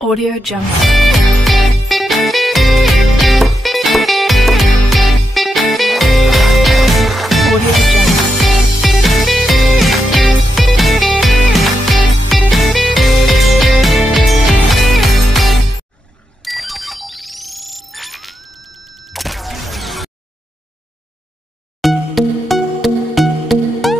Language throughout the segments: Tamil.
Audio Jungle.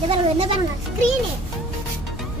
இந்த பாருங்க என்ன பாருங்க ஸ்க்ரீனு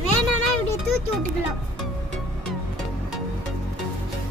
வேணாம்னா இப்படி தூக்கி விட்டுக்கலாம்.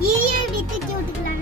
ஈஸியா இப்படி தூக்கி விட்டுக்கலாம்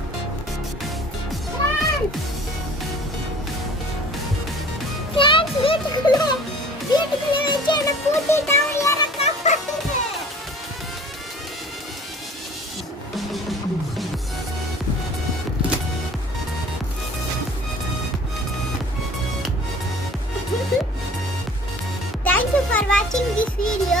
Thank you for watching this video.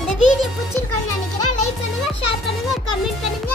இந்த வீடியோ பிடிச்சிருக்கோம்னு நினைக்கிறேன். லைக் பண்ணுங்க ஷேர் பண்ணுங்க கமெண்ட் பண்ணுங்க.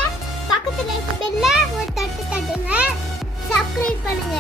பக்கத்துல இருக்க பெல்ல ஒரு தட்டு தட்டுங்க. சப்ஸ்கிரைப் பண்ணுங்க.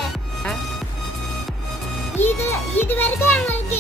இது இது வரைக்கும் எங்களுக்கு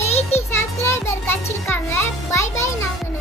எயிட்டி கட்சிருக்காங்க பை பை நாங்கள்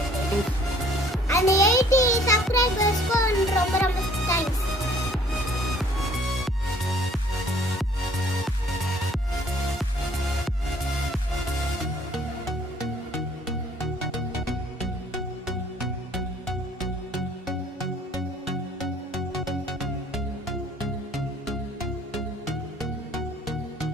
அந்த எயிட்டி சப்ஸ்கிரைபர்ஸ்க்கும்